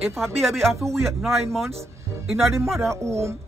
If a baby have to wait nine months in the mother home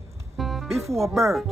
before birth,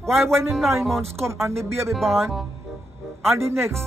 why when the nine months come and the baby born and the next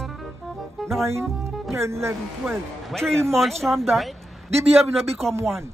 9, 10, 11, 12, three months from that, the baby not become one.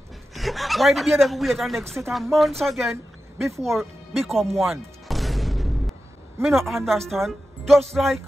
Why the baby have to wait the next set of months again before become one? Me not understand. Just like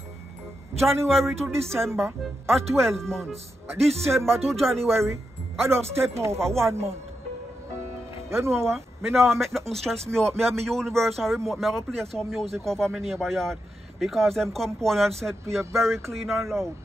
January to December are 12 months. December to January, I don't step over one month. You know what? Me now make nothing stress me out. Me have my universal remote. Me have to play some music over my neighbor yard. Because them components set play very clean and loud.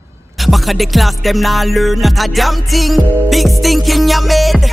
Back of the class, them now learn not a damn thing. Big stink in your head.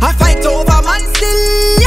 I fight over man still.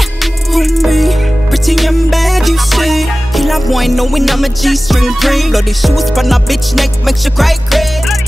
On me, pretty and bad, you say. Kill a boy knowing I'm a G-string free. Bloody shoes on a bitch neck makes you cry.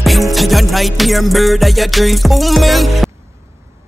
Enter your nightmare, murder your dreams. On me.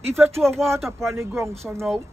If you throw water upon the ground so now,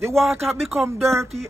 the water become dirty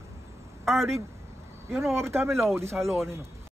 or the, you know, every time I allow this alone, you know.